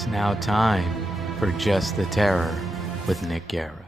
It's now time for Just the Terror with Nick Guerra.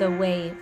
The Wave.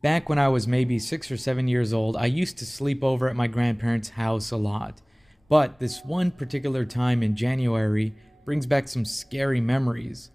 Back when I was maybe six or seven years old, I used to sleep over at my grandparents' house a lot. But this one particular time in January brings back some scary memories.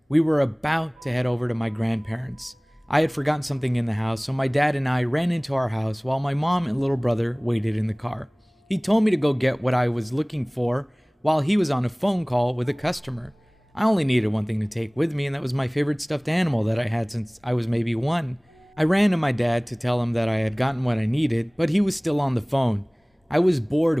We were about to head over to my grandparents'. I had forgotten something in the house, so my dad and I ran into our house while my mom and little brother waited in the car. He told me to go get what I was looking for while he was on a phone call with a customer. I only needed one thing to take with me, and that was my favorite stuffed animal that I had since I was maybe one. I ran to my dad to tell him that I had gotten what I needed, but he was still on the phone. I was bored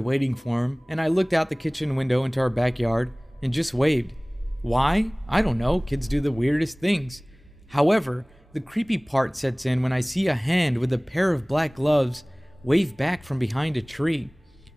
waiting for him, and I looked out the kitchen window into our backyard and just waved. Why? I don't know. Kids do the weirdest things. However, the creepy part sets in when I see a hand with a pair of black gloves wave back from behind a tree.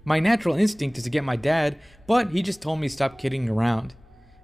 My natural instinct is to get my dad, but he just told me to stop kidding around.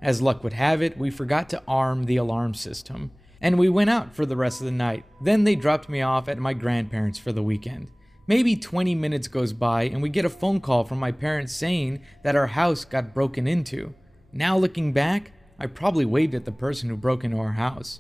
As luck would have it, we forgot to arm the alarm system, and we went out for the rest of the night. Then they dropped me off at my grandparents for the weekend. Maybe 20 minutes goes by, and we get a phone call from my parents saying that our house got broken into. Now looking back, I probably waved at the person who broke into our house.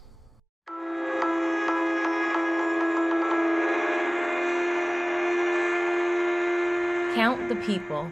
The People.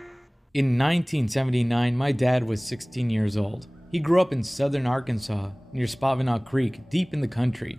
In 1979, my dad was 16 years old. He grew up in southern Arkansas, near Spavinaw Creek, deep in the country.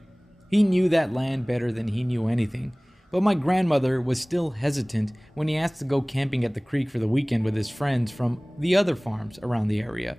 He knew that land better than he knew anything, but my grandmother was still hesitant when he asked to go camping at the creek for the weekend with his friends from the other farms around the area.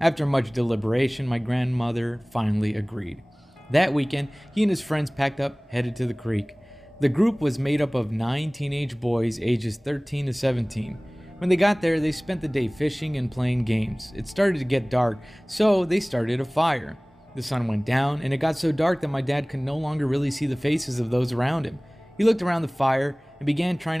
After much deliberation, my grandmother finally agreed. That weekend, he and his friends packed up, headed to the creek. The group was made up of nine teenage boys ages 13 to 17. When they got there, they spent the day fishing and playing games. It started to get dark, so they started a fire. The sun went down, and it got so dark that my dad could no longer really see the faces of those around him. He looked around the fire and began trying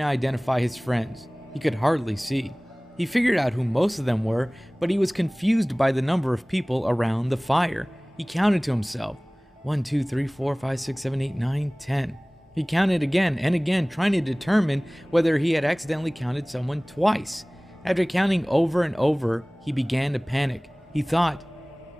to identify his friends. He could hardly see. He figured out who most of them were, but he was confused by the number of people around the fire. He counted to himself 1, 2, 3, 4, 5, 6, 7, 8, 9, 10. He counted again and again, trying to determine whether he had accidentally counted someone twice. After counting over and over, he began to panic. He thought,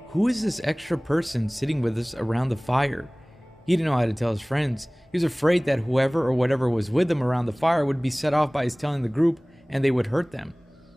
Who is this extra person sitting with us around the fire? He didn't know how to tell his friends. He was afraid that whoever or whatever was with him around the fire would be set off by his telling the group and they would hurt them.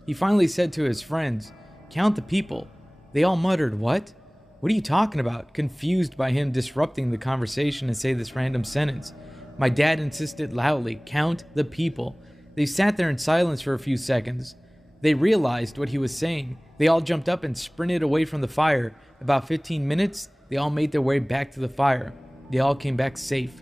He finally said to his friends, Count the people. They all muttered, What? What are you talking about? Confused by him disrupting the conversation and say this random sentence. My dad insisted loudly, Count the people. They sat there in silence for a few seconds. They realized what he was saying. They all jumped up and sprinted away from the fire. About 15 minutes, they all made their way back to the fire. They all came back safe.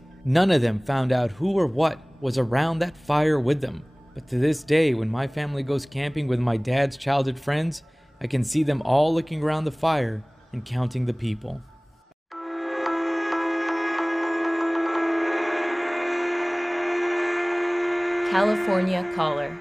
None of them found out who or what was around that fire with them. But to this day, when my family goes camping with my dad's childhood friends, I can see them all looking around the fire and counting the people. California Caller.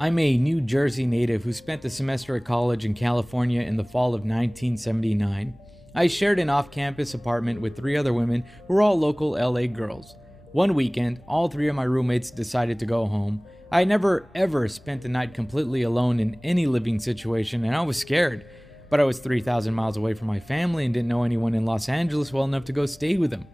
I'm a New Jersey native who spent a semester at college in California in the fall of 1979. I shared an off campus apartment with three other women who were all local LA girls. One weekend, all three of my roommates decided to go home. I never ever spent a night completely alone in any living situation, and I was scared. But I was 3,000 miles away from my family and didn't know anyone in Los Angeles well enough to go stay with them.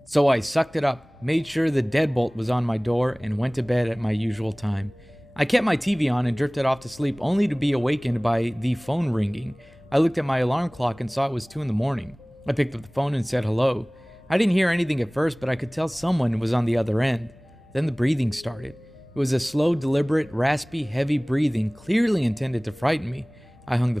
So I sucked it up, made sure the deadbolt was on my door, and went to bed at my usual time. I kept my TV on and drifted off to sleep only to be awakened by the phone ringing. I looked at my alarm clock and saw it was 2 in the morning. I picked up the phone and said hello. I didn't hear anything at first, but I could tell someone was on the other end. Then the breathing started. It was a slow, deliberate, raspy, heavy breathing, clearly intended to frighten me. I hung the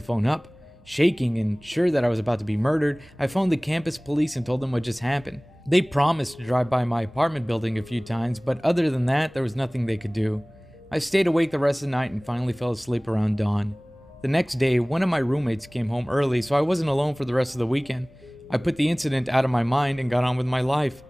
phone up. Shaking and sure that I was about to be murdered, I phoned the campus police and told them what just happened. They promised to drive by my apartment building a few times, but other than that, there was nothing they could do. I stayed awake the rest of the night and finally fell asleep around dawn. The next day, one of my roommates came home early, so I wasn't alone for the rest of the weekend. I put the incident out of my mind and got on with my life.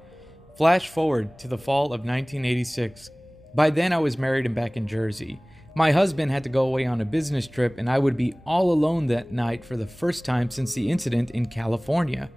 Flash forward to the fall of 1986. By then, I was married and back in Jersey. My husband had to go away on a business trip, and I would be all alone that night for the first time since the incident in California.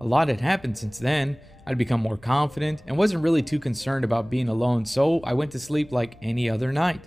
A lot had happened since then. I'd become more confident and wasn't really too concerned about being alone, so I went to sleep like any other night.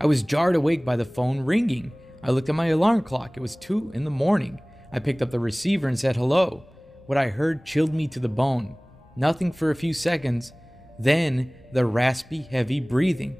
I was jarred awake by the phone ringing. I looked at my alarm clock. It was 2 in the morning. I picked up the receiver and said hello. What I heard chilled me to the bone. Nothing for a few seconds. Then the raspy, heavy breathing.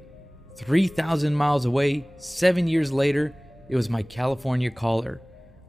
3,000 miles away, seven years later, it was my California caller.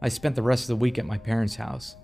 I spent the rest of the week at my parents' house.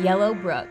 Yellow Brook.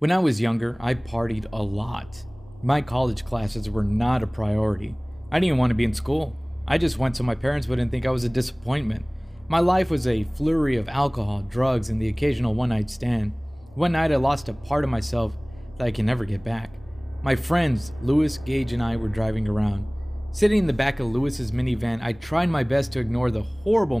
When I was younger, I partied a lot. My college classes were not a priority. I didn't want to be in school. I just went so my parents wouldn't think I was a disappointment. My life was a flurry of alcohol, drugs, and the occasional one night stand. One night I lost a part of myself that I can never get back. My friends, Lewis, Gage, and I were driving around. Sitting in the back of Lewis's minivan, I tried my best to ignore the horrible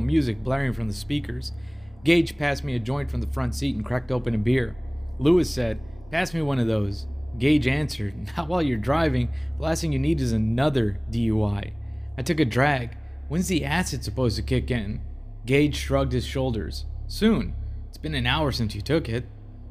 music blaring from the speakers. Gage passed me a joint from the front seat and cracked open a beer. Lewis said, Pass me one of those. Gage answered, Not while you're driving. The last thing you need is another DUI. I took a drag. When's the acid supposed to kick in? Gage shrugged his shoulders. Soon. It's been an hour since you took it.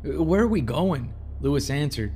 Uh, where are we going? Lewis answered.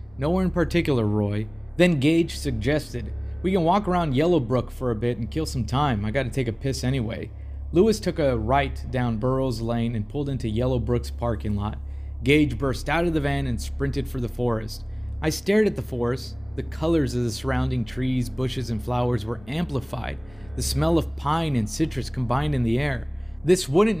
Nowhere in particular, Roy. Then Gage suggested, We can walk around Yellowbrook for a bit and kill some time. I gotta take a piss anyway. Lewis took a right down Burroughs Lane and pulled into Yellow Brook's parking lot. Gage burst out of the van and sprinted for the forest. I stared at the forest. The colors of the surrounding trees, bushes, and flowers were amplified. The smell of pine and citrus combined in the air. This wouldn't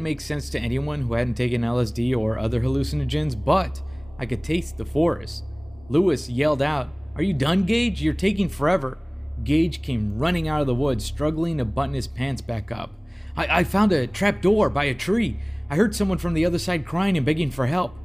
make sense to anyone who hadn't taken LSD or other hallucinogens, but I could taste the forest. Lewis yelled out, Are you done, Gage? You're taking forever. Gage came running out of the woods, struggling to button his pants back up. I, I found a trap door by a tree. I heard someone from the other side crying and begging for help.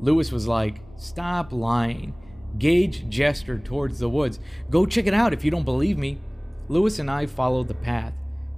Lewis was like, Stop lying. Gage gestured towards the woods. Go check it out if you don't believe me. Lewis and I followed the path.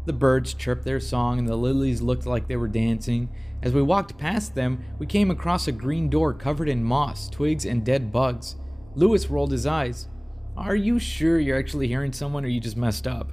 The birds chirped their song and the lilies looked like they were dancing. As we walked past them, we came across a green door covered in moss, twigs, and dead bugs. Lewis rolled his eyes. Are you sure you're actually hearing someone or you just messed up?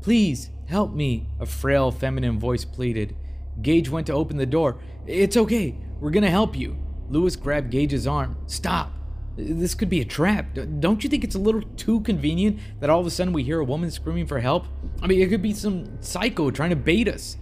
Please, help me, a frail feminine voice pleaded. Gage went to open the door. It's okay, we're gonna help you. Lewis grabbed Gage's arm. Stop. This could be a trap. Don't you think it's a little too convenient that all of a sudden we hear a woman screaming for help? I mean, it could be some psycho trying to bait us.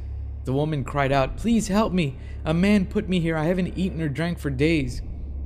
The woman cried out, Please help me. A man put me here. I haven't eaten or drank for days.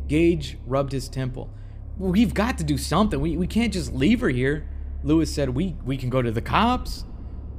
Gage rubbed his temple. We've got to do something. We, we can't just leave her here. Lewis said, we, we can go to the cops.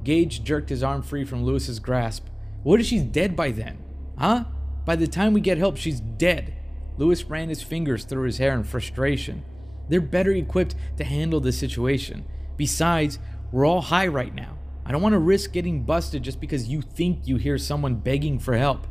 Gage jerked his arm free from Lewis's grasp. What if she's dead by then? Huh? By the time we get help, she's dead. Lewis ran his fingers through his hair in frustration. They're better equipped to handle this situation. Besides, we're all high right now. I don't want to risk getting busted just because you think you hear someone begging for help.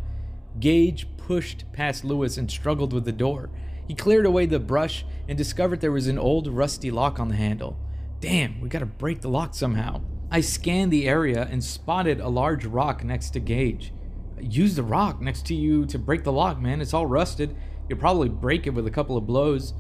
Gage pushed past Lewis and struggled with the door. He cleared away the brush and discovered there was an old rusty lock on the handle. Damn, we gotta break the lock somehow. I scanned the area and spotted a large rock next to Gage. Use the rock next to you to break the lock, man. It's all rusted. You'll probably break it with a couple of blows.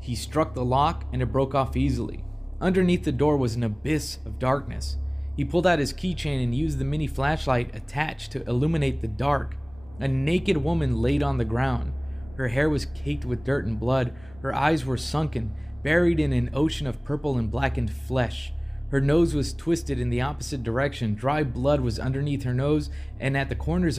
He struck the lock and it broke off easily. Underneath the door was an abyss of darkness. He pulled out his keychain and used the mini flashlight attached to illuminate the dark. A naked woman laid on the ground. Her hair was caked with dirt and blood. Her eyes were sunken, buried in an ocean of purple and blackened flesh. Her nose was twisted in the opposite direction. Dry blood was underneath her nose and at the corners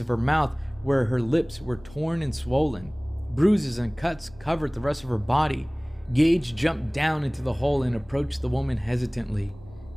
of her mouth, where her lips were torn and swollen. Bruises and cuts covered the rest of her body. Gage jumped down into the hole and approached the woman hesitantly.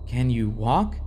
Can you walk?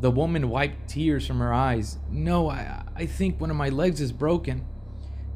The woman wiped tears from her eyes. No, I, I think one of my legs is broken.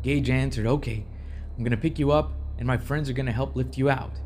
Gage answered, Okay, I'm gonna pick you up, and my friends are gonna help lift you out.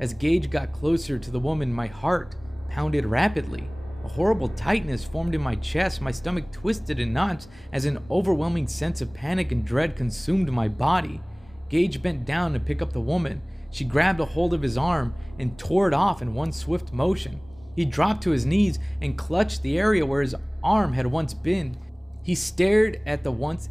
As Gage got closer to the woman, my heart pounded rapidly. A horrible tightness formed in my chest, my stomach twisted in knots as an overwhelming sense of panic and dread consumed my body. Gage bent down to pick up the woman. She grabbed a hold of his arm and tore it off in one swift motion. He dropped to his knees and clutched the area where his arm had once been. He stared at the once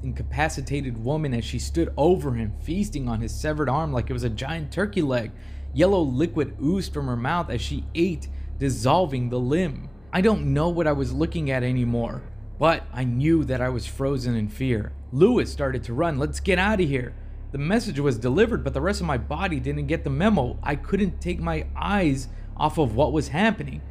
incapacitated woman as she stood over him, feasting on his severed arm like it was a giant turkey leg. Yellow liquid oozed from her mouth as she ate, dissolving the limb. I don't know what I was looking at anymore, but I knew that I was frozen in fear. Lewis started to run. Let's get out of here. The message was delivered, but the rest of my body didn't get the memo. I couldn't take my eyes off of what was happening.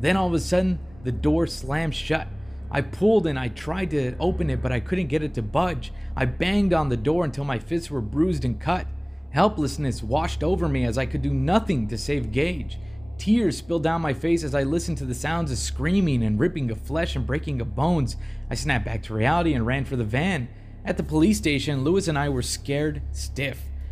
Then all of a sudden, the door slammed shut. I pulled and I tried to open it, but I couldn't get it to budge. I banged on the door until my fists were bruised and cut. Helplessness washed over me as I could do nothing to save Gage. Tears spilled down my face as I listened to the sounds of screaming and ripping of flesh and breaking of bones. I snapped back to reality and ran for the van. At the police station, Lewis and I were scared stiff.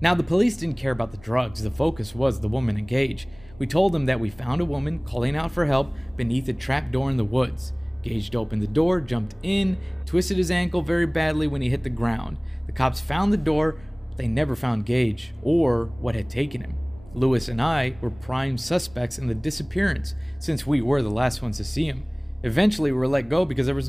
Now, the police didn't care about the drugs, the focus was the woman and Gage. We told them that we found a woman calling out for help beneath a trap door in the woods. Gage opened the door, jumped in, twisted his ankle very badly when he hit the ground. The cops found the door, but they never found Gage or what had taken him. Lewis and I were prime suspects in the disappearance, since we were the last ones to see him. Eventually, we were let go because there was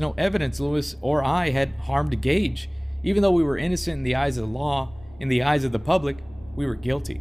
no evidence Lewis or I had harmed Gage. Even though we were innocent in the eyes of the law, in the eyes of the public, we were guilty.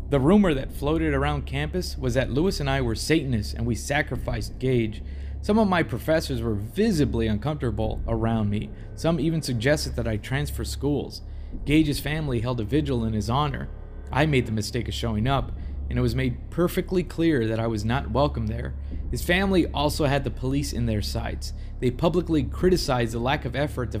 The rumor that floated around campus was that Lewis and I were Satanists and we sacrificed Gage. Some of my professors were visibly uncomfortable around me. Some even suggested that I transfer schools. Gage's family held a vigil in his honor. I made the mistake of showing up, and it was made perfectly clear that I was not welcome there. His family also had the police in their sights. They publicly criticized the lack of effort to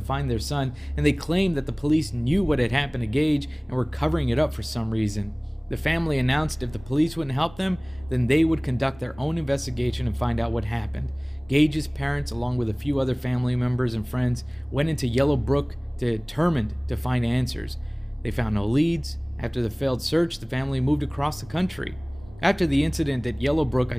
find their son, and they claimed that the police knew what had happened to Gage and were covering it up for some reason. The family announced if the police wouldn't help them, then they would conduct their own investigation and find out what happened. Gage's parents, along with a few other family members and friends, went into Yellow Brook determined to find answers. They found no leads, after the failed search, the family moved across the country. After the incident at Yellowbrook, I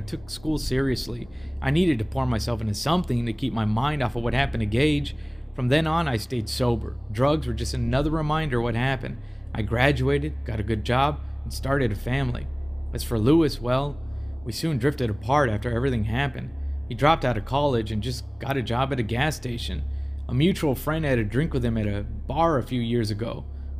took school seriously. I needed to pour myself into something to keep my mind off of what happened to Gage. From then on, I stayed sober. Drugs were just another reminder of what happened. I graduated, got a good job, and started a family. As for Lewis, well, we soon drifted apart after everything happened. He dropped out of college and just got a job at a gas station. A mutual friend had a drink with him at a bar a few years ago.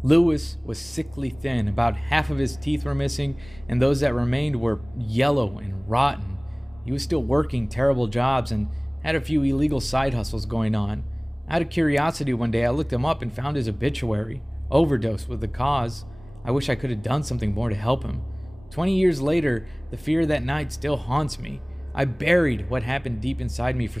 Lewis was sickly thin, about half of his teeth were missing, and those that remained were yellow and rotten. He was still working terrible jobs and had a few illegal side hustles going on. Out of curiosity, one day I looked him up and found his obituary. Overdose was the cause. I wish I could have done something more to help him. Twenty years later, the fear of that night still haunts me. I buried what happened deep inside me for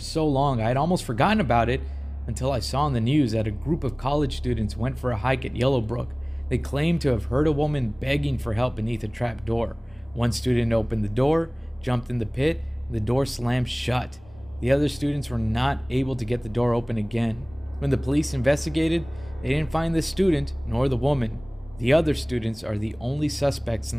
so long I had almost forgotten about it until I saw on the news that a group of college students went for a hike at Yellowbrook. They claimed to have heard a woman begging for help beneath a trap door. One student opened the door, jumped in the pit, the door slammed shut. The other students were not able to get the door open again. When the police investigated, they didn't find the student nor the woman. The other students are the only suspects in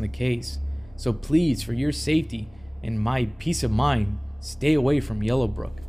the case. So please, for your safety and my peace of mind, stay away from Yellowbrook.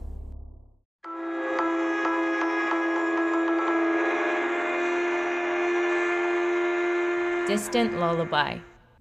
Distant Lullaby.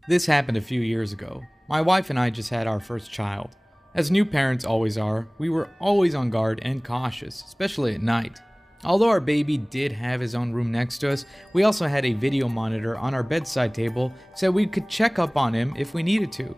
This happened a few years ago. My wife and I just had our first child. As new parents always are, we were always on guard and cautious, especially at night. Although our baby did have his own room next to us, we also had a video monitor on our bedside table so we could check up on him if we needed to.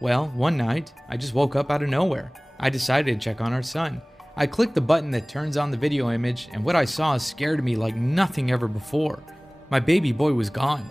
Well, one night, I just woke up out of nowhere. I decided to check on our son. I clicked the button that turns on the video image, and what I saw scared me like nothing ever before. My baby boy was gone.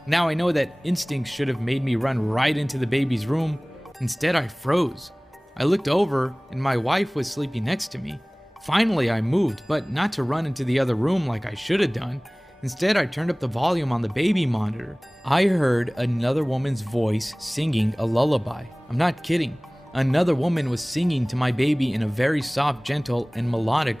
Now I know that instinct should have made me run right into the baby's room. Instead, I froze. I looked over, and my wife was sleeping next to me. Finally, I moved, but not to run into the other room like I should have done. Instead, I turned up the volume on the baby monitor. I heard another woman's voice singing a lullaby. I'm not kidding. Another woman was singing to my baby in a very soft, gentle, and melodic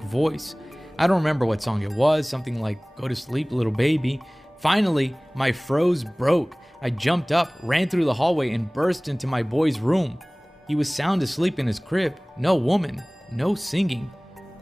voice. I don't remember what song it was, something like Go to Sleep, Little Baby, Finally, my froze broke. I jumped up, ran through the hallway, and burst into my boy's room. He was sound asleep in his crib. No woman, no singing.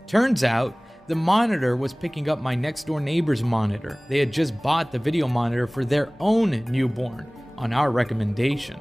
Turns out, the monitor was picking up my next door neighbor's monitor. They had just bought the video monitor for their own newborn on our recommendation.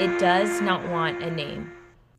It does not want a name.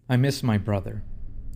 I miss my brother.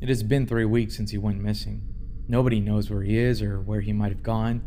It has been three weeks since he went missing. Nobody knows where he is or where he might have gone.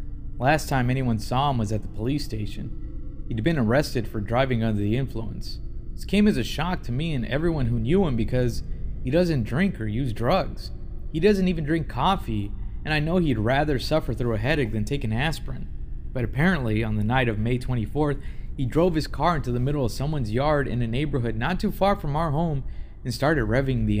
Last time anyone saw him was at the police station. He'd been arrested for driving under the influence. This came as a shock to me and everyone who knew him because he doesn't drink or use drugs. He doesn't even drink coffee, and I know he'd rather suffer through a headache than take an aspirin. But apparently, on the night of May 24th, he drove his car into the middle of someone's yard in a neighborhood not too far from our home and started revving the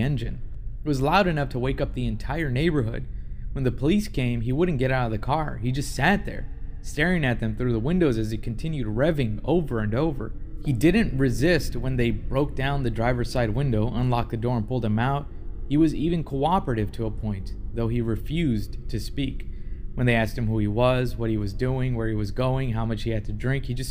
engine. It was loud enough to wake up the entire neighborhood. When the police came, he wouldn't get out of the car. He just sat there, staring at them through the windows as he continued revving over and over. He didn't resist when they broke down the driver's side window, unlocked the door, and pulled him out. He was even cooperative to a point, though he refused to speak. When they asked him who he was, what he was doing, where he was going, how much he had to drink, he just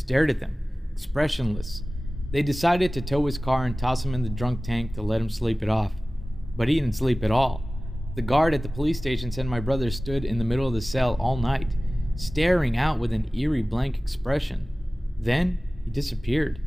stared at them, expressionless. They decided to tow his car and toss him in the drunk tank to let him sleep it off. But he didn't sleep at all. The guard at the police station said my brother stood in the middle of the cell all night, staring out with an eerie blank expression. Then he disappeared.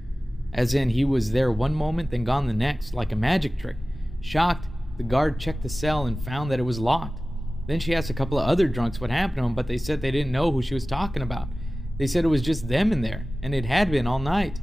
As in, he was there one moment, then gone the next, like a magic trick. Shocked, the guard checked the cell and found that it was locked. Then she asked a couple of other drunks what happened to him, but they said they didn't know who she was talking about. They said it was just them in there, and it had been all night.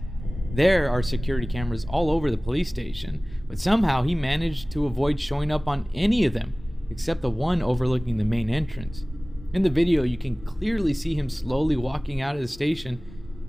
There are security cameras all over the police station, but somehow he managed to avoid showing up on any of them, except the one overlooking the main entrance. In the video, you can clearly see him slowly walking out of the station,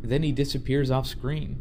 and then he disappears off screen.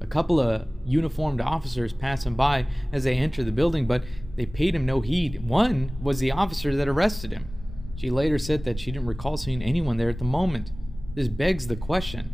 A couple of uniformed officers pass him by as they enter the building, but they paid him no heed. One was the officer that arrested him. She later said that she didn't recall seeing anyone there at the moment. This begs the question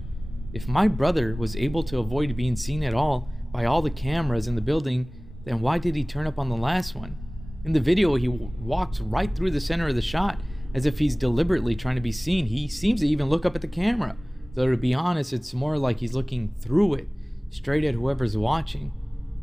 if my brother was able to avoid being seen at all by all the cameras in the building, then why did he turn up on the last one? In the video, he walks right through the center of the shot as if he's deliberately trying to be seen. He seems to even look up at the camera, though to be honest, it's more like he's looking through it, straight at whoever's watching.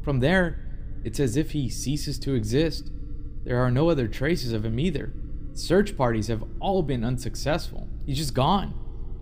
From there, it's as if he ceases to exist. There are no other traces of him either. Search parties have all been unsuccessful. He's just gone.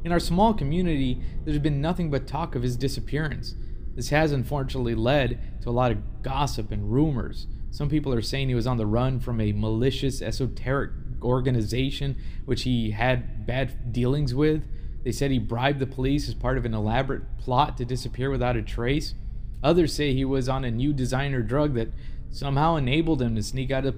In our small community, there's been nothing but talk of his disappearance. This has unfortunately led to a lot of gossip and rumors. Some people are saying he was on the run from a malicious, esoteric organization which he had bad dealings with. They said he bribed the police as part of an elaborate plot to disappear without a trace. Others say he was on a new designer drug that somehow enabled him to sneak out of the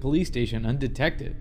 police station undetected.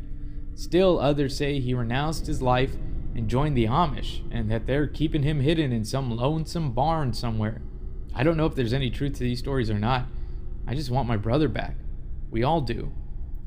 Still, others say he renounced his life and joined the Amish, and that they're keeping him hidden in some lonesome barn somewhere. I don't know if there's any truth to these stories or not. I just want my brother back. We all do.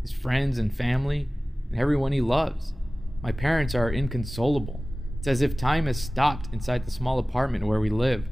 His friends and family, and everyone he loves. My parents are inconsolable. It's as if time has stopped inside the small apartment where we live.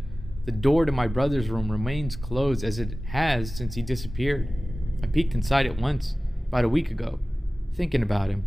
The door to my brother's room remains closed as it has since he disappeared. I peeked inside it once, about a week ago, thinking about him.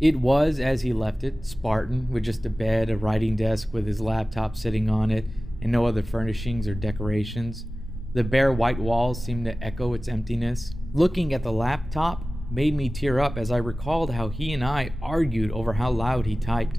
It was, as he left it, Spartan, with just a bed, a writing desk with his laptop sitting on it, and no other furnishings or decorations. The bare white walls seemed to echo its emptiness. Looking at the laptop made me tear up as I recalled how he and I argued over how loud he typed.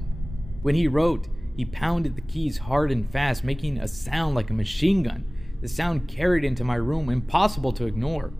When he wrote, he pounded the keys hard and fast, making a sound like a machine gun. The sound carried into my room, impossible to ignore.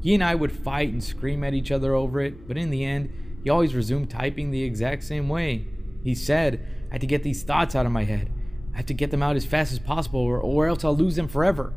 He and I would fight and scream at each other over it, but in the end, he always resumed typing the exact same way. He said, I had to get these thoughts out of my head. I have to get them out as fast as possible, or, or else I'll lose them forever.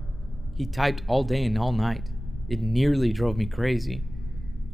He typed all day and all night. It nearly drove me crazy.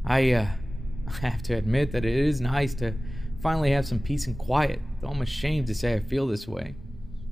I, uh, I have to admit that it is nice to finally have some peace and quiet, though I'm ashamed to say I feel this way.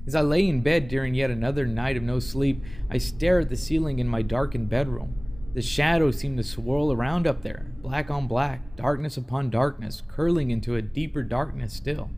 As I lay in bed during yet another night of no sleep, I stare at the ceiling in my darkened bedroom. The shadows seemed to swirl around up there, black on black, darkness upon darkness, curling into a deeper darkness still.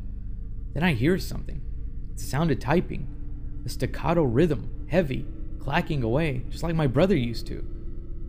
Then I hear something. It sounded typing, a staccato rhythm, heavy, clacking away, just like my brother used to.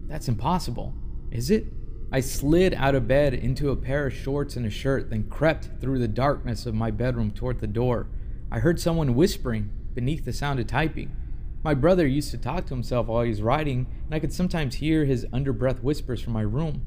That's impossible, is it? I slid out of bed into a pair of shorts and a shirt, then crept through the darkness of my bedroom toward the door. I heard someone whispering beneath the sound of typing. My brother used to talk to himself while he was writing, and I could sometimes hear his underbreath whispers from my room.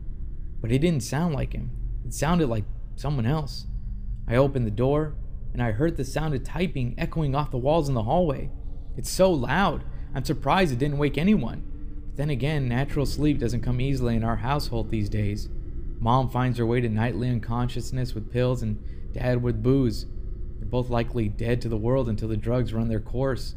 But it didn't sound like him, it sounded like someone else. I opened the door, and I heard the sound of typing echoing off the walls in the hallway. It's so loud, I'm surprised it didn't wake anyone. But then again, natural sleep doesn't come easily in our household these days. Mom finds her way to nightly unconsciousness with pills, and Dad with booze. They're both likely dead to the world until the drugs run their course.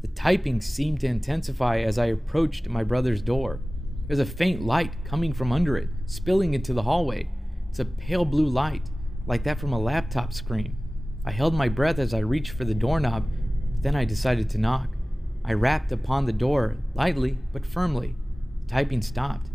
The typing seemed to intensify as I approached my brother's door. There's a faint light coming from under it, spilling into the hallway. It's a pale blue light, like that from a laptop screen. I held my breath as I reached for the doorknob, but then I decided to knock. I rapped upon the door, lightly but firmly. The typing stopped.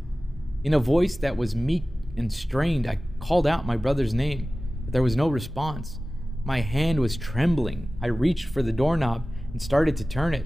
In a voice that was meek and strained, I called out my brother's name, but there was no response. My hand was trembling. I reached for the doorknob and started to turn it.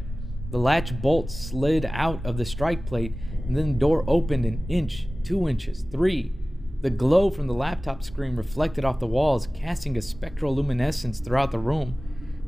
The latch bolt slid out of the strike plate, and then the door opened an inch, two inches, three. The glow from the laptop screen reflected off the walls, casting a spectral luminescence throughout the room.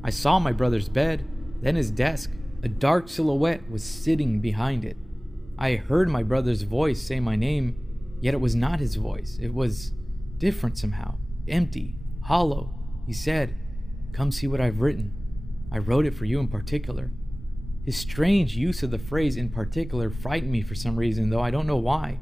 I saw my brother's bed, then his desk. A dark silhouette was sitting behind it. I heard my brother's voice say my name, yet it was not his voice. It was different somehow, empty, hollow. He said, Come see what I've written. I wrote it for you in particular. His strange use of the phrase in particular frightened me for some reason, though I don't know why.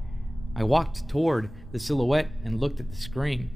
I walked toward the silhouette and looked at the screen.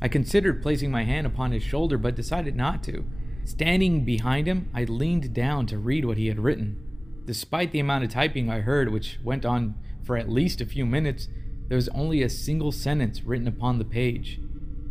I considered placing my hand upon his shoulder, but decided not to. Standing behind him, I leaned down to read what he had written. Despite the amount of typing I heard, which went on for at least a few minutes, there was only a single sentence written upon the page.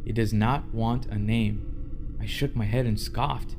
It does not want a name. I shook my head and scoffed.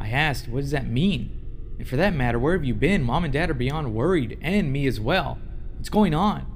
I asked, What does that mean? And for that matter, where have you been? Mom and Dad are beyond worried, and me as well. What's going on?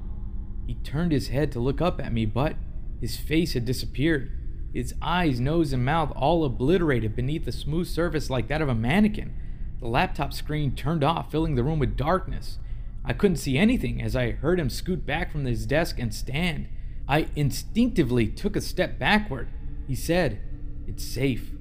He turned his head to look up at me, but his face had disappeared. His eyes, nose, and mouth all obliterated beneath a smooth surface like that of a mannequin. The laptop screen turned off, filling the room with darkness. I couldn't see anything as I heard him scoot back from his desk and stand. I instinctively took a step backward. He said, It's safe.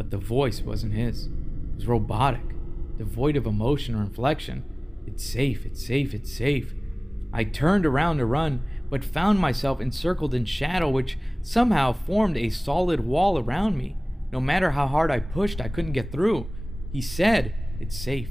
But the voice wasn't his. It was robotic, devoid of emotion or inflection. It's safe, it's safe, it's safe. I turned around to run, but found myself encircled in shadow, which somehow formed a solid wall around me. No matter how hard I pushed, I couldn't get through. He said, It's safe.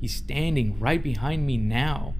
He's standing right behind me now.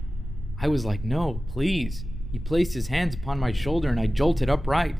I was like, No, please. He placed his hands upon my shoulder and I jolted upright.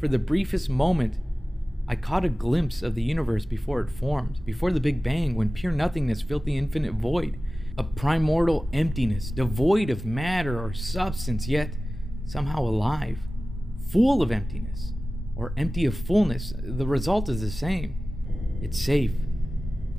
For the briefest moment, I caught a glimpse of the universe before it formed, before the Big Bang, when pure nothingness filled the infinite void. A primordial emptiness, devoid of matter or substance, yet somehow alive. Full of emptiness, or empty of fullness. The result is the same. It's safe.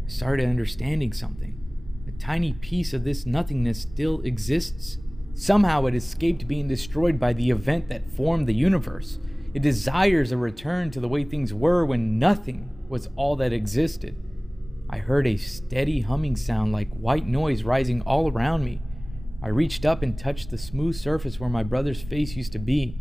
I started understanding something. A tiny piece of this nothingness still exists. Somehow it escaped being destroyed by the event that formed the universe. It desires a return to the way things were when nothing was all that existed. I heard a steady humming sound like white noise rising all around me. I reached up and touched the smooth surface where my brother's face used to be.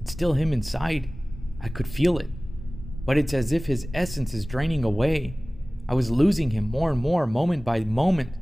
It's still him inside. I could feel it. But it's as if his essence is draining away. I was losing him more and more, moment by moment.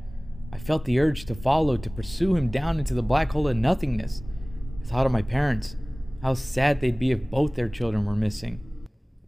I felt the urge to follow, to pursue him down into the black hole of nothingness. I thought of my parents. How sad they'd be if both their children were missing.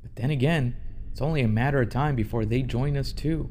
But then again, it's only a matter of time before they join us too.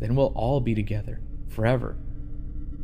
Then we'll all be together, forever.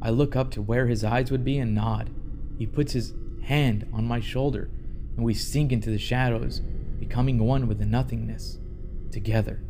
I look up to where his eyes would be and nod. He puts his hand on my shoulder, and we sink into the shadows, becoming one with the nothingness, together.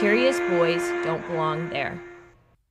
Curious boys don't belong there.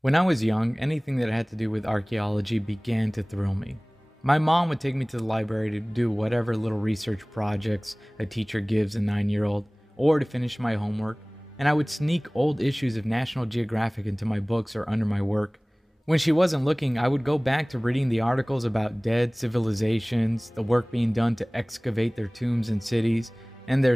When I was young, anything that had to do with archaeology began to thrill me. My mom would take me to the library to do whatever little research projects a teacher gives a nine year old, or to finish my homework, and I would sneak old issues of National Geographic into my books or under my work. When she wasn't looking, I would go back to reading the articles about dead civilizations, the work being done to excavate their tombs and cities, and their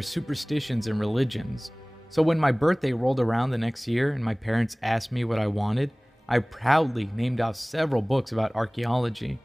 superstitions and religions. So when my birthday rolled around the next year and my parents asked me what I wanted, I proudly named off several books about archaeology.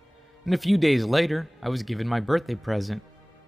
And a few days later, I was given my birthday present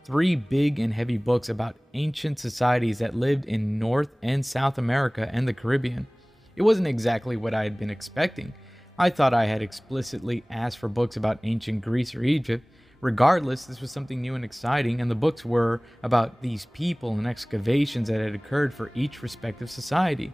three big and heavy books about ancient societies that lived in North and South America and the Caribbean. It wasn't exactly what I had been expecting. I thought I had explicitly asked for books about ancient Greece or Egypt, Regardless, this was something new and exciting, and the books were about these people and excavations that had occurred for each respective society.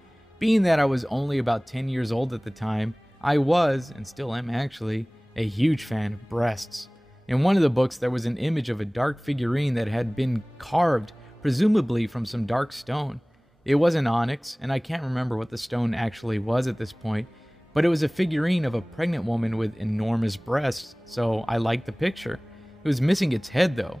Being that I was only about 10 years old at the time, I was, and still am actually, a huge fan of breasts. In one of the books, there was an image of a dark figurine that had been carved presumably from some dark stone. It was an onyx, and I can't remember what the stone actually was at this point, but it was a figurine of a pregnant woman with enormous breasts, so I liked the picture. It was missing its head though.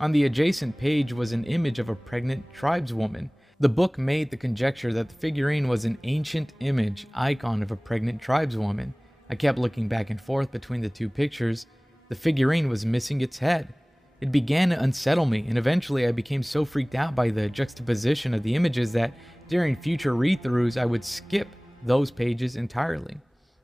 On the adjacent page was an image of a pregnant tribeswoman. The book made the conjecture that the figurine was an ancient image icon of a pregnant tribeswoman. I kept looking back and forth between the two pictures. The figurine was missing its head. It began to unsettle me, and eventually I became so freaked out by the juxtaposition of the images that during future read throughs I would skip those pages entirely.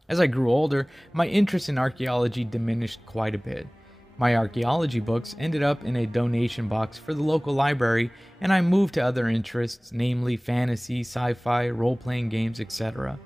As I grew older, my interest in archaeology diminished quite a bit. My archaeology books ended up in a donation box for the local library, and I moved to other interests, namely fantasy, sci fi, role playing games, etc.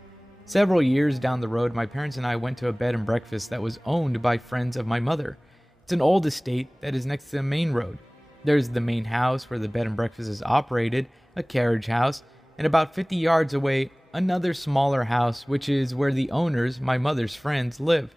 Several years down the road, my parents and I went to a bed and breakfast that was owned by friends of my mother. It's an old estate that is next to the main road. There's the main house where the bed and breakfast is operated, a carriage house, and about 50 yards away, another smaller house, which is where the owners, my mother's friends, live.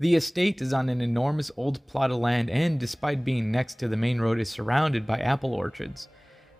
The estate is on an enormous old plot of land and, despite being next to the main road, is surrounded by apple orchards.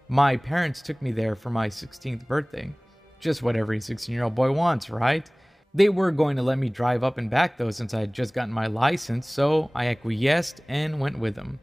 My parents took me there for my 16th birthday. Just what every 16 year old boy wants, right? They were going to let me drive up and back though, since I had just gotten my license, so I acquiesced and went with them.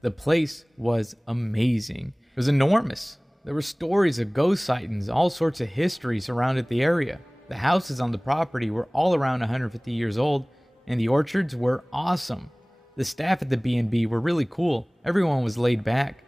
The place was amazing. It was enormous. There were stories of ghost sightings, all sorts of history surrounded the area. The houses on the property were all around 150 years old, and the orchards were awesome. The staff at the B&B were really cool. Everyone was laid back.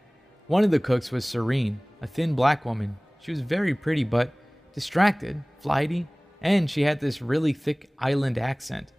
One of the cooks was Serene, a thin black woman. She was very pretty but distracted, flighty, and she had this really thick island accent.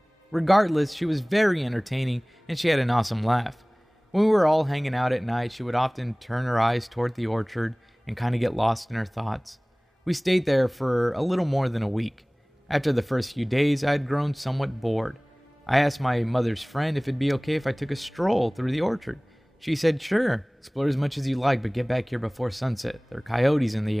Regardless, she was very entertaining and she had an awesome laugh. When we were all hanging out at night, she would often turn her eyes toward the orchard and kind of get lost in her thoughts. We stayed there for a little more than a week. After the first few days, I had grown somewhat bored. I asked my mother's friend if it'd be okay if I took a stroll through the orchard. She said, Sure, explore as much as you like, but get back here before sunset. There are coyotes in the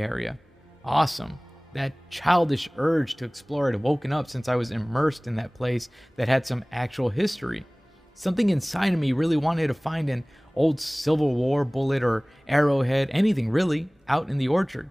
area. Awesome. That childish urge to explore had woken up since I was immersed in that place that had some actual history. Something inside of me really wanted to find an old Civil War bullet or arrowhead, anything really, out in the orchard.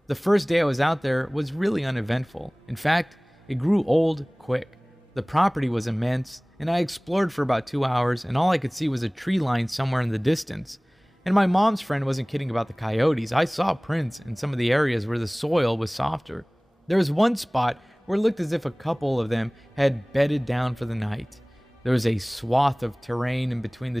The first day I was out there was really uneventful. In fact, it grew old quick. The property was immense, and I explored for about two hours, and all I could see was a tree line somewhere in the distance. And my mom's friend wasn't kidding about the coyotes. I saw prints in some of the areas where the soil was softer. There was one spot where it looked as if a couple of them had bedded down for the night. There was a swath of terrain in between the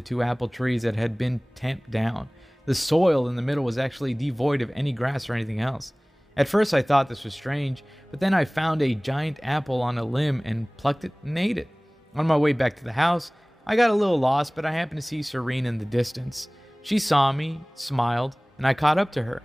two apple trees that had been tamped down. The soil in the middle was actually devoid of any grass or anything else. At first, I thought this was strange, but then I found a giant apple on a limb and plucked it and ate it. On my way back to the house, I got a little lost, but I happened to see Serene in the distance. She saw me, smiled, and I caught up to her.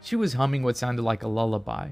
She was humming what sounded like a lullaby.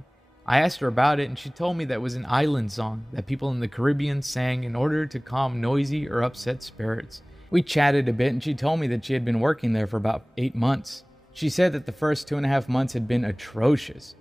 I asked her about it, and she told me that was an island song that people in the Caribbean sang in order to calm noisy or upset spirits. We chatted a bit, and she told me that she had been working there for about eight months. She said that the first two and a half months had been atrocious.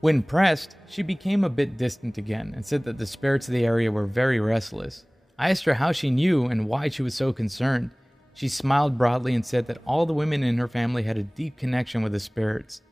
When pressed, she became a bit distant again and said that the spirits of the area were very restless. I asked her how she knew and why she was so concerned. She smiled broadly and said that all the women in her family had a deep connection with the spirits.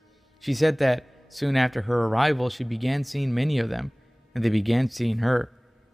She said that soon after her arrival, she began seeing many of them, and they began seeing her.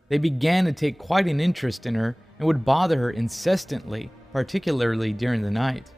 They began to take quite an interest in her and would bother her incessantly, particularly during the night.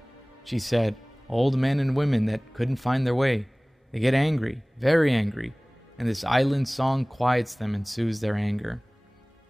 She said, Old men and women that couldn't find their way. They get angry, very angry, and this island song quiets them and soothes their anger.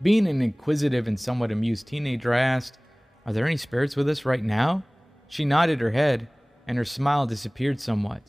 Being an inquisitive and somewhat amused teenager, I asked, are there any spirits with us right now? She nodded her head, and her smile disappeared somewhat.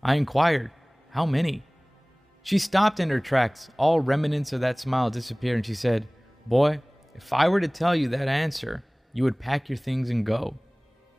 I inquired, How many? She stopped in her tracks. All remnants of that smile disappeared, and she said, Boy, if I were to tell you that answer, you would pack your things and go.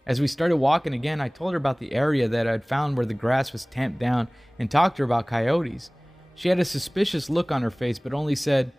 As we started walking again, I told her about the area that I'd found where the grass was tamped down and talked to her about coyotes. She had a suspicious look on her face, but only said,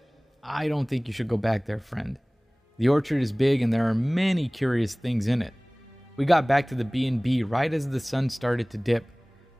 I don't think you should go back there, friend. The orchard is big and there are many curious things in it. We got back to the B&B right as the sun started to dip.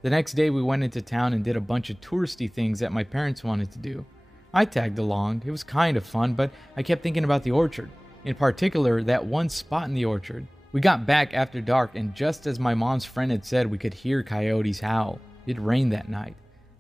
The next day we went into town and did a bunch of touristy things that my parents wanted to do. I tagged along. It was kind of fun, but I kept thinking about the orchard. In particular, that one spot in the orchard. We got back after dark, and just as my mom's friend had said, we could hear coyotes howl. It rained that night.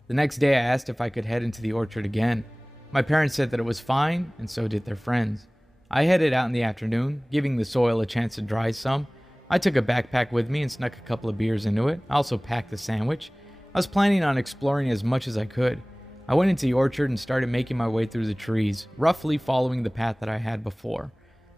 The next day, I asked if I could head into the orchard again. My parents said that it was fine, and so did their friends. I headed out in the afternoon, giving the soil a chance to dry some. I took a backpack with me and snuck a couple of beers into it. I also packed a sandwich. I was planning on exploring as much as I could. I went into the orchard and started making my way through the trees, roughly following the path that I had before.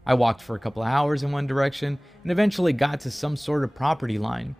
I walked for a couple hours in one direction and eventually got to some sort of property line.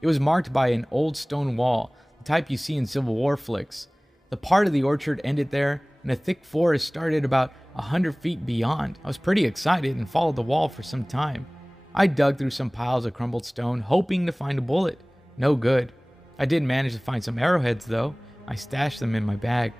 It was marked by an old stone wall, the type you see in Civil War flicks. The part of the orchard ended there, and a thick forest started about a hundred feet beyond. I was pretty excited and followed the wall for some time. I dug through some piles of crumbled stone, hoping to find a bullet. No good. I did manage to find some arrowheads, though, I stashed them in my bag.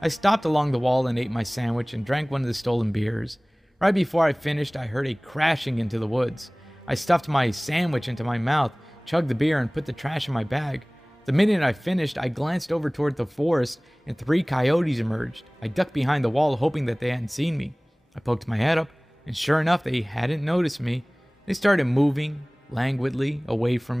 I stopped along the wall and ate my sandwich and drank one of the stolen beers. Right before I finished, I heard a crashing into the woods. I stuffed my sandwich into my mouth, chugged the beer, and put the trash in my bag. The minute I finished, I glanced over toward the forest and three coyotes emerged. I ducked behind the wall, hoping that they hadn't seen me. I poked my head up, and sure enough, they hadn't noticed me. They started moving languidly away from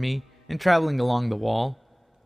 me and traveling along the wall.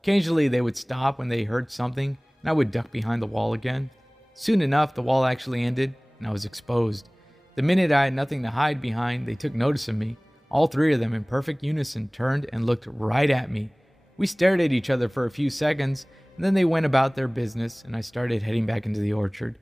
Occasionally, they would stop when they heard something, and I would duck behind the wall again. Soon enough, the wall actually ended, and I was exposed. The minute I had nothing to hide behind, they took notice of me. All three of them, in perfect unison, turned and looked right at me. We stared at each other for a few seconds, and then they went about their business, and I started heading back into the orchard.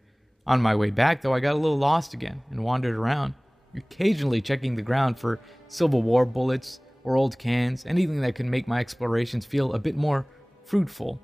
On my way back, though, I got a little lost again and wandered around, occasionally checking the ground for Civil War bullets, or old cans, anything that could make my explorations feel a bit more fruitful.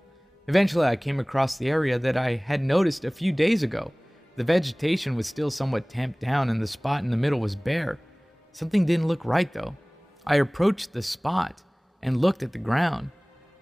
Eventually, I came across the area that I had noticed a few days ago. The vegetation was still somewhat tamped down, and the spot in the middle was bare. Something didn't look right, though. I approached the spot and looked at the ground.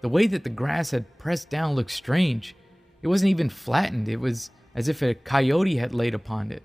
The way that the grass had pressed down looked strange. It wasn't even flattened, it was as if a coyote had laid upon it.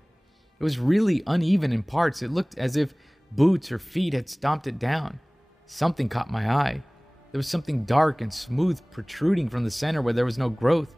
It was really uneven in parts. It looked as if boots or feet had stomped it down. Something caught my eye. There was something dark and smooth protruding from the center where there was no growth.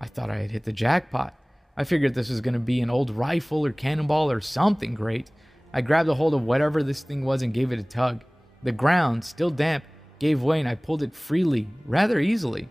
I thought I had hit the jackpot. I figured this was going to be an old rifle or cannonball or something great. I grabbed a hold of whatever this thing was and gave it a tug. The ground, still damp, gave way and I pulled it freely, rather easily.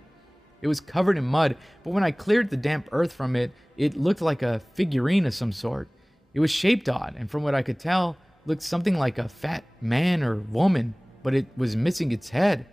It was covered in mud, but when I cleared the damp earth from it, it looked like a figurine of some sort. It was shaped odd, and from what I could tell, looked something like a fat man or woman but it was missing its head.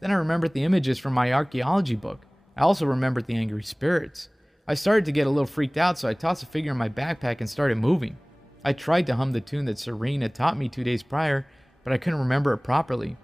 Then I remembered the images from my archaeology book. I also remembered the angry spirits. I started to get a little freaked out, so I tossed a figure in my backpack and started moving. I tried to hum the tune that Serene had taught me two days prior, but I couldn't remember it properly.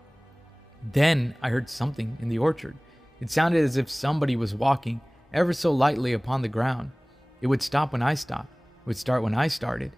Then I heard something in the orchard. It sounded as if somebody was walking ever so lightly upon the ground. It would stop when I stopped. It would start when I started.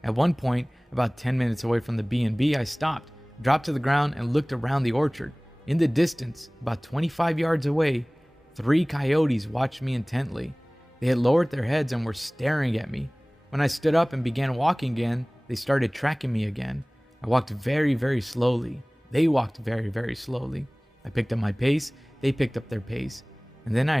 At one point, about 10 minutes away from the B&B, I stopped dropped to the ground, and looked around the orchard. In the distance, about 25 yards away, three coyotes watched me intently. They had lowered their heads and were staring at me. When I stood up and began walking again, they started tracking me again. I walked very, very slowly. They walked very, very slowly. I picked up my pace, they picked up their pace. And then I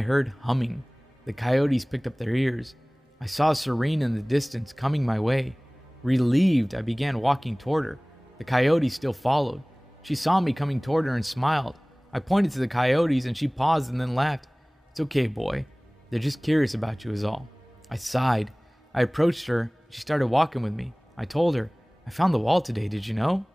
heard humming. The coyotes picked up their ears. I saw Serene in the distance coming my way. Relieved, I began walking toward her. The coyote still followed. She saw me coming toward her and smiled. I pointed to the coyotes and she paused and then laughed. It's okay, boy. They're just curious about you, is all. I sighed. I approached her. She started walking with me. I told her, I found the wall today, did you know?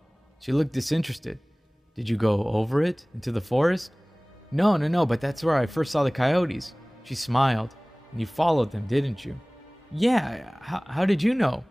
She looked disinterested. Did you go over it? Into the forest? No, no, no, but that's where I first saw the coyotes. She smiled. And you followed them, didn't you? Yeah, how, how did you know?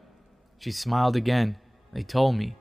She smiled again. They told me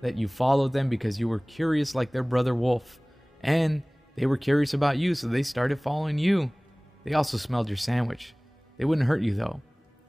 that you followed them because you were curious like their brother Wolf. And they were curious about you, so they started following you. They also smelled your sandwich. They wouldn't hurt you though.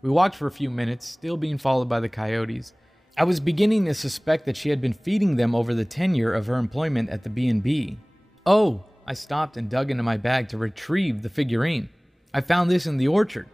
We walked for a few minutes, still being followed by the coyotes. I was beginning to suspect that she had been feeding them over the tenure of her employment at the B&B. Oh, I stopped and dug into my bag to retrieve the figurine. I found this in the orchard.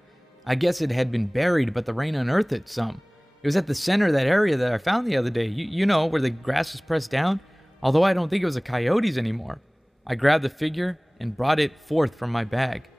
I guess it had been buried, but the rain unearthed it some. It was at the center of that area that I found the other day. You, you know, where the grass was pressed down. Although I don't think it was a coyote's anymore. I grabbed the figure and brought it forth from my bag.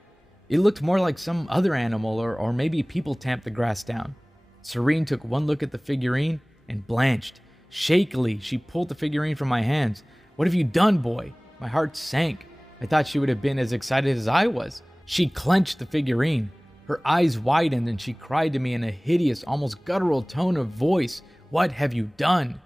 It looked more like some other animal, or, or maybe people tamped the grass down. Serene took one look at the figurine and blanched. Shakily, she pulled the figurine from my hands. What have you done, boy? My heart sank. I thought she would have been as excited as I was. She clenched the figurine. Her eyes widened and she cried to me in a hideous, almost guttural tone of voice, What have you done?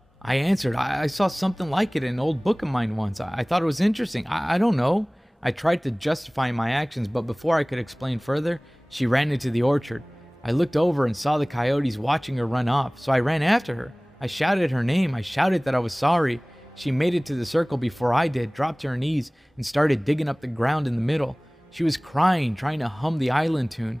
I answered, I, I saw something like it in an old book of mine once. I, I thought it was interesting. I, I don't know. I tried to justify my actions, but before I could explain further, she ran into the orchard. I looked over and saw the coyotes watching her run off, so I ran after her. I shouted her name. I shouted that I was sorry. She made it to the circle before I did, dropped to her knees, and started digging up the ground in the middle. She was crying, trying to hum the island tune.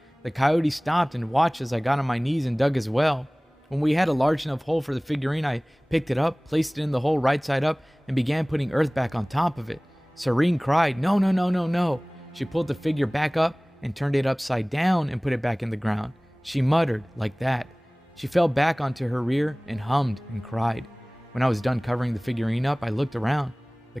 The coyote stopped and watched as I got on my knees and dug as well. When we had a large enough hole for the figurine, I picked it up, placed it in the hole right side up, and began putting earth back on top of it. Serene cried, No, no, no, no, no. She pulled the figure back up and turned it upside down and put it back in the ground. She muttered, like that. She fell back onto her rear and hummed and cried. When I was done covering the figurine up, I looked around. The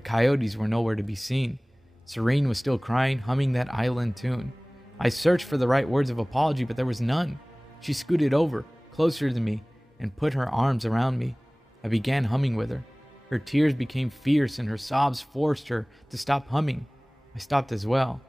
coyotes were nowhere to be seen. Serene was still crying, humming that island tune. I searched for the right words of apology, but there was none. She scooted over, closer to me, and put her arms around me. I began humming with her. Her tears became fierce, and her sobs forced her to stop humming. I stopped as well.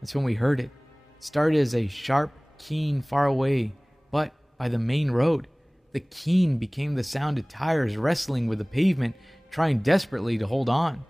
That's when we heard it. It started as a sharp, keen, far away, but by the main road. The keen became the sound of tires wrestling with the pavement, trying desperately to hold on.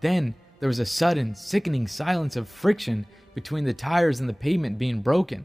Then there was a sudden, sickening silence of friction between the tires and the pavement being broken,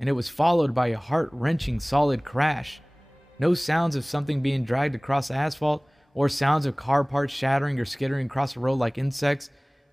and it was followed by a heart wrenching solid crash. No sounds of something being dragged across asphalt, or sounds of car parts shattering or skittering across the road like insects,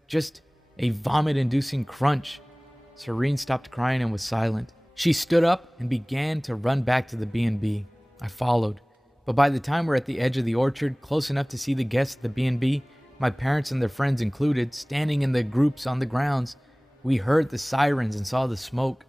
just a vomit inducing crunch. Serene stopped crying and was silent. She stood up and began to run back to the B&B. I followed. But by the time we're at the edge of the orchard, close enough to see the guests at the B&B, my parents and their friends included, standing in the groups on the grounds, we heard the sirens and saw the smoke.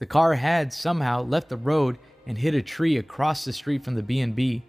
The car had somehow left the road and hit a tree across the street from the B&B.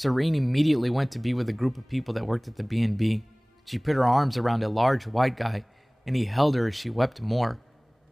Serene immediately went to be with a group of people that worked at the B&B. She put her arms around a large white guy, and he held her as she wept more.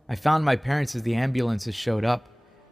I found my parents as the ambulances showed up.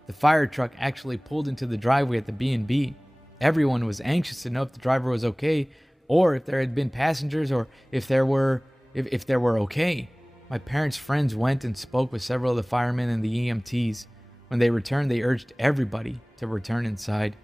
The fire truck actually pulled into the driveway at the B&B. Everyone was anxious to know if the driver was okay or if there had been passengers or if there were if, if there were okay. My parents' friends went and spoke with several of the firemen and the EMTs. When they returned, they urged everybody to return inside.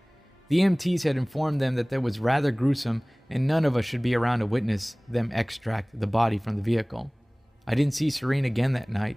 The EMTs had informed them that it was rather gruesome and none of us should be around to witness them extract the body from the vehicle. I didn't see Serene again that night.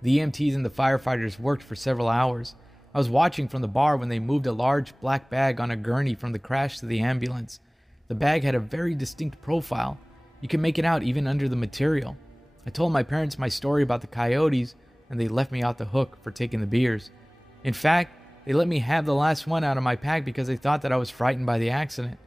The EMTs and the firefighters worked for several hours. I was watching from the bar when they moved a large black bag on a gurney from the crash to the ambulance. The bag had a very distinct profile. You could make it out even under the material. I told my parents my story about the coyotes, and they left me out the hook for taking the beers. In fact, they let me have the last one out of my pack because they thought that I was frightened by the accident.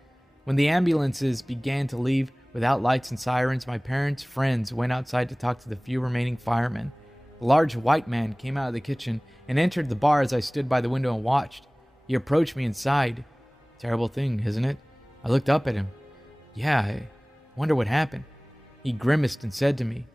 When the ambulances began to leave without lights and sirens, my parents' friends went outside to talk to the few remaining firemen. A large white man came out of the kitchen and entered the bar as I stood by the window and watched. He approached me and sighed. Terrible thing, isn't it? I looked up at him. Yeah, I wonder what happened. He grimaced and said to me,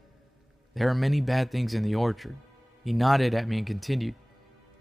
There are many bad things in the orchard. He nodded at me and continued,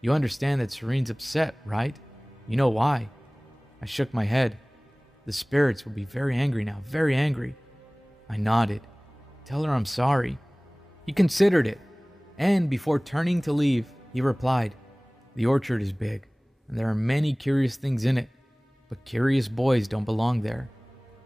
You understand that Serene's upset, right? You know why. I shook my head. The spirits will be very angry now, very angry. I nodded. Tell her I'm sorry. He considered it. And before turning to leave, he replied, The orchard is big, and there are many curious things in it, but curious boys don't belong there.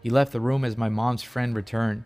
He left the room as my mom's friend returned.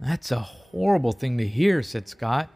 That's a horrible thing to hear, said Scott.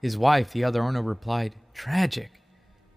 His wife, the other owner, replied, Tragic.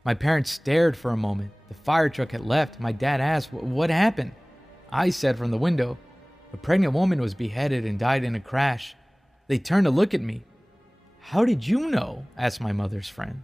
My parents stared for a moment. The fire truck had left. My dad asked, What happened? I said from the window, A pregnant woman was beheaded and died in a crash. They turned to look at me. How did you know? asked my mother's friend.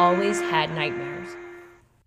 Always had nightmares.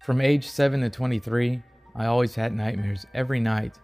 From age 7 to 23, I always had nightmares every night.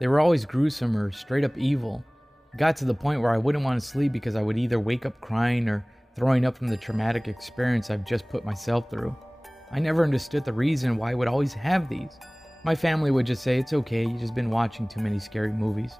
They were always gruesome or straight up evil. Got to the point where I wouldn't want to sleep because I would either wake up crying or throwing up from the traumatic experience I've just put myself through. I never understood the reason why I would always have these. My family would just say, It's okay, you've just been watching too many scary movies.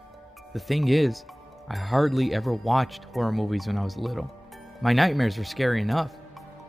The thing is, I hardly ever watched horror movies when I was little. My nightmares were scary enough.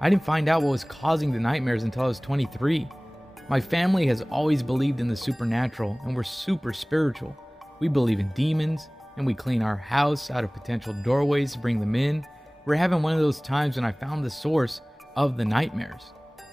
I didn't find out what was causing the nightmares until I was 23. My family has always believed in the supernatural and we're super spiritual. We believe in demons and we clean our house out of potential doorways to bring them in. We're having one of those times when I found the source of the nightmares.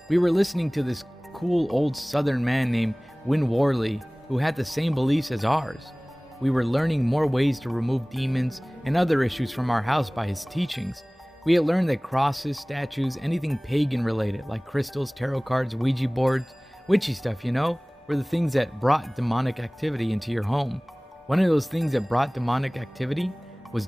We were listening to this cool old southern man named Win Worley who had the same beliefs as ours. We were learning more ways to remove demons and other issues from our house by his teachings. We had learned that crosses, statues, anything pagan related, like crystals, tarot cards, Ouija boards, witchy stuff, you know, were the things that brought demonic activity into your home. One of those things that brought demonic activity was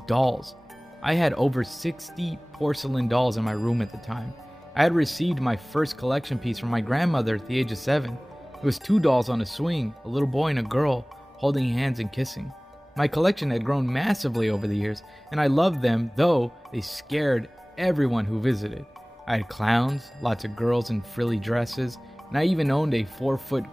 dolls. I had over 60 porcelain dolls in my room at the time. I had received my first collection piece from my grandmother at the age of seven. It was two dolls on a swing, a little boy and a girl, holding hands and kissing. My collection had grown massively over the years, and I loved them, though they scared everyone who visited. I had clowns, lots of girls in frilly dresses, and I even owned a four foot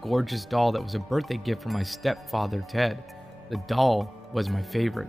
gorgeous doll that was a birthday gift from my stepfather, Ted. The doll was my favorite.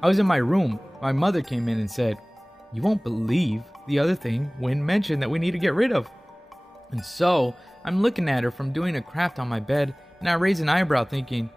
I was in my room. My mother came in and said, You won't believe the other thing Win mentioned that we need to get rid of. And so I'm looking at her from doing a craft on my bed, and I raise an eyebrow thinking,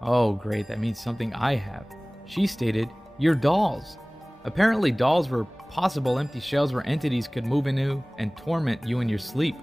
oh, great, that means something I have. She stated, Your dolls. Apparently, dolls were possible empty shells where entities could move into and torment you in your sleep.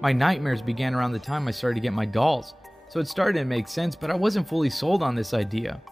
My nightmares began around the time I started to get my dolls, so it started to make sense, but I wasn't fully sold on this idea.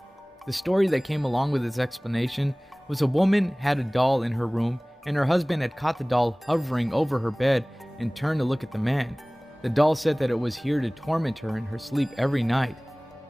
The story that came along with this explanation was a woman had a doll in her room, and her husband had caught the doll hovering over her bed and turned to look at the man. The doll said that it was here to torment her in her sleep every night.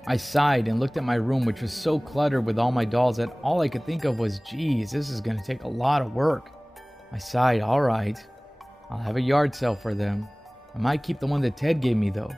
I sighed and looked at my room, which was so cluttered with all my dolls that all I could think of was, geez, this is going to take a lot of work. I sighed, all right, I'll have a yard sale for them. I might keep the one that Ted gave me though.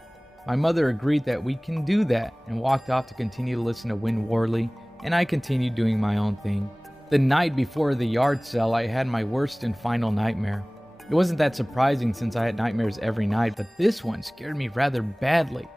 My mother agreed that we can do that and walked off to continue to listen to Win Worley, and I continued doing my own thing. The night before the yard sale, I had my worst and final nightmare. It wasn't that surprising since I had nightmares every night, but this one scared me rather badly.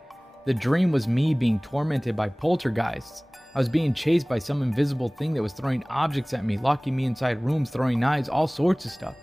The dream was me being tormented by poltergeists. I was being chased by some invisible thing that was throwing objects at me, locking me inside rooms, throwing knives, all sorts of stuff.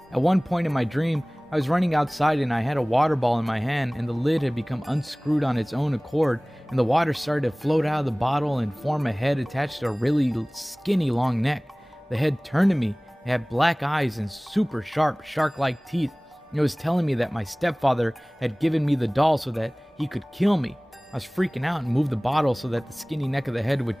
At one point in my dream, I was running outside and I had a water ball in my hand, and the lid had become unscrewed on its own accord, and the water started to float out of the bottle and form a head attached to a really skinny long neck. The head turned to me it had black eyes and super sharp, shark like teeth. It was telling me that my stepfather had given me the doll so that he could kill me. I was freaking out and moved the bottle so that the skinny neck of the head would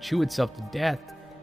chew itself to death.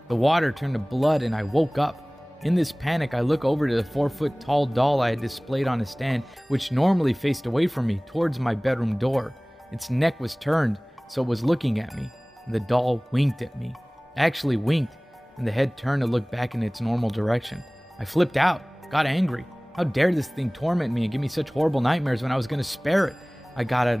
The water turned to blood and I woke up. In this panic, I look over to the four foot tall doll I had displayed on a stand, which normally faced away from me towards my bedroom door. Its neck was turned, so it was looking at me. The doll winked at me. Actually winked, and the head turned to look back in its normal direction. I flipped out, got angry. How dare this thing torment me and give me such horrible nightmares when I was going to spare it? I got out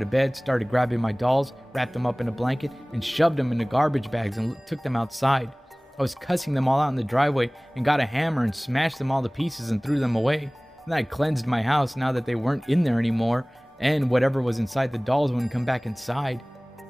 of bed, started grabbing my dolls, wrapped them up in a blanket, and shoved them into garbage bags and took them outside. I was cussing them all out in the driveway and got a hammer and smashed them all to pieces and threw them away. Then I cleansed my house now that they weren't in there anymore, and whatever was inside the dolls wouldn't come back inside.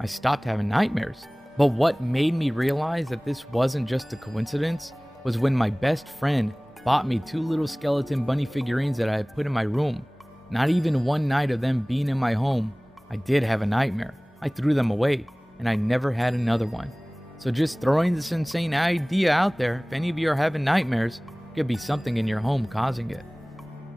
I stopped having nightmares. But what made me realize that this wasn't just a coincidence was when my best friend bought me two little skeleton bunny figurines that I had put in my room. Not even one night of them being in my home, I did have a nightmare. I threw them away, and I never had another one. So just throwing this insane idea out there, if any of you are having nightmares, could be something in your home causing it.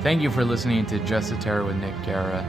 Thank you for listening to Just the Terror with Nick Guerra.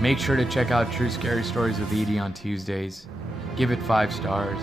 Make sure to check out True Scary Stories with Edie on Tuesdays. Give it five stars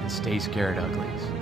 and stay scared, uglies.